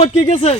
ফটকে গেছে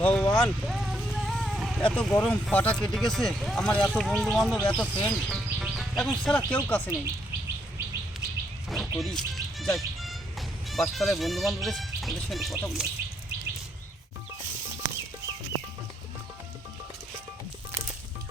ভগবান, এত গরম ফাটা কেটে গেছে। আমার এত বন্ধু বান্ধব এত ফ্রেন্ড এখন সারা কেউ কাছে নেই। করি, যাই। বাসতলায় বন্ধু বান্ধবদের ওদের সঙ্গে কথা বলে।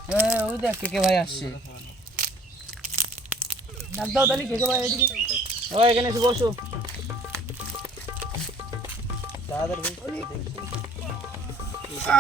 হ্যাঁ ওই দেখ কে কে ভাই আসছে। ডাক দাও তাহলে কে কে ভাই এদিকে। ও এখানে এসে বসো।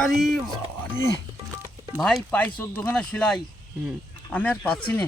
আরে বাবা রে। ভাই পাই চোদ্দখানা সেলাই। আমি আর পাচ্ছি না।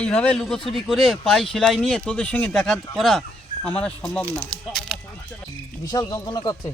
এইভাবে লুকোচুরি করে পাই সেলাই নিয়ে তোদের সঙ্গে দেখা করা আমার আর সম্ভব না। বিশাল যন্ত্রণা করছে।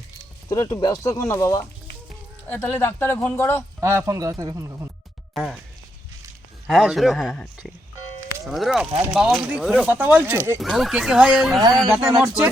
তোরা একটু ব্যস্ত কর না বাবা। এ, তাহলে ডাক্তারে ফোন করো। হ্যাঁ ফোন করো তাকে ফোন করো ফোন হ্যাঁ। হ্যাঁ শোনো, হ্যাঁ হ্যাঁ ঠিক। বাবা যদি কোনো কথা বলছো? ও কে কে ভাই মরছে।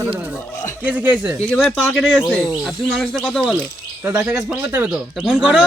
কেছে কেছে কে কে ভাই পা কেটে গেছে। আর তুমি মানুষের সাথে কথা বলো। তো ডাক্তার কাছে ফোন করতে হবে তো? ফোন করো।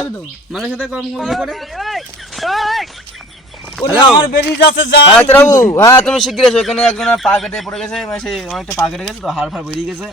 মানুষের সাথে কম করে। হ্যাঁ হ্যাঁ তুমি শিগগির এসো। একজনের পা কেটে পড়ে গেছে মানে সেই অনেকটা পা কেটে গেছে তো হাড় ফাড় বেরিয়ে গেছে।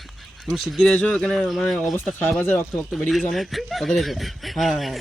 তুমি শিগগির এসো এখানে মানে অবস্থা খারাপ আছে রক্ত রক্ত বেরিয়ে গেছে অনেক। তাদের এসো হ্যাঁ হ্যাঁ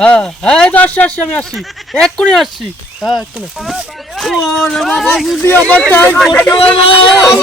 হ্যাঁ। হ্যাঁ এই তো আসছি আসছি আমি আসছি। এক্ষুনি আসছি। হ্যাঁ এক্ষুনি ওরে বাবা যদি আমার টাইম করতে হবে আমার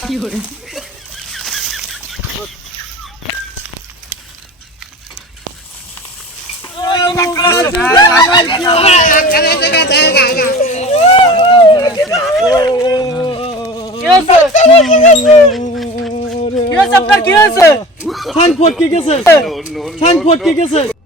কি হয়েছে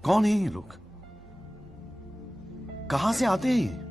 कौन है ये लोग कहां से आते हैं ये?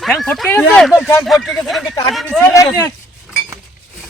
ঠ্যাং ফটকে এ গেছে একদম ঠ্যাং ফটকে গেছে কিন্তু কাটিনি ছিঁড়ে গেছে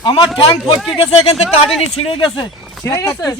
আমার ঠ্যাং ফটকে গেছে এখান থেকে কাটিনি ছিঁড়ে গেছে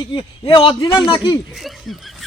কি এ অরিজিনাল নাকি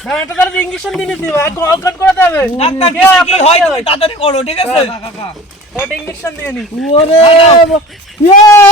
হ্যাঁ ইঞ্জেকশন ডাক্তার কি হয় তাড়াতাড়ি করো ঠিক আছে ওটা ইঞ্জেকশন দিয়ে নি ওরে ইয়ে!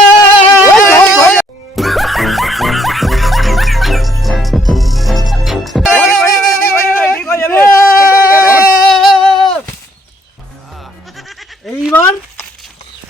এইবার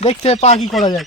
দেখতে পা কি করা যায়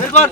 বের কর।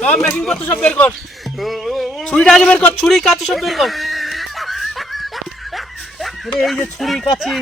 সব মেশিন পত্র সব বের কর। ছুরিটা আগে বের কর ছুরি কাঁচি সব বের কর। এই যে ছুরি কাঁচি।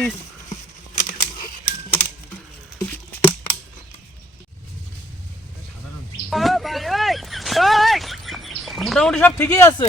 মোটামুটি সব ঠিকই আছে।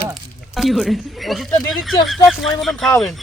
ওষুধটা দিয়ে দিচ্ছি ওষুধটা সময় মতন খাওয়াবেন।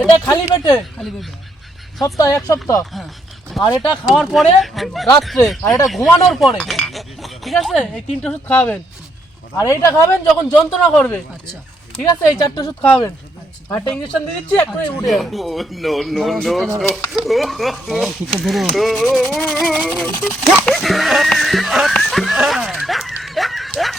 এটা খালি পেটে খালি পেটে। সপ্তাহ এক সপ্তাহ। আর এটা খাওয়ার পরে রাত্রে আর এটা ঘুমানোর পরে। ঠিক আছে? এই তিনটে ওষুধ খাওয়াবেন। আর এইটা খাবেন যখন যন্ত্রণা করবে। আচ্ছা। ঠিক আছে? এই চারটে ওষুধ খাওয়াবেন। একটা ইঞ্জেকশন দিয়ে দিচ্ছি এক্ষুনি উঠে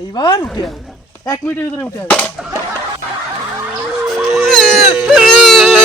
এইবার উঠে যাবে। এক মিনিটের ভিতরে উঠে যাবে।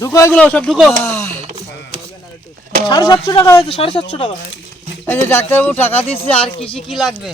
ঢুকো এগুলো সব ঢুকো। সাড়ে সাতশো টাকা হয়েছে সাড়ে সাতশো টাকা। এই যে ডাক্তারবাবু টাকা দিচ্ছে আর কিছু কি লাগবে?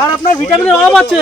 আর আপনার ভিটামিনের অভাব আছে।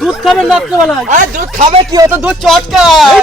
দুধ খাবেন রাত্রেবেলায়। আরে দুধ খাবে কি? হতো দুধ চটকায়।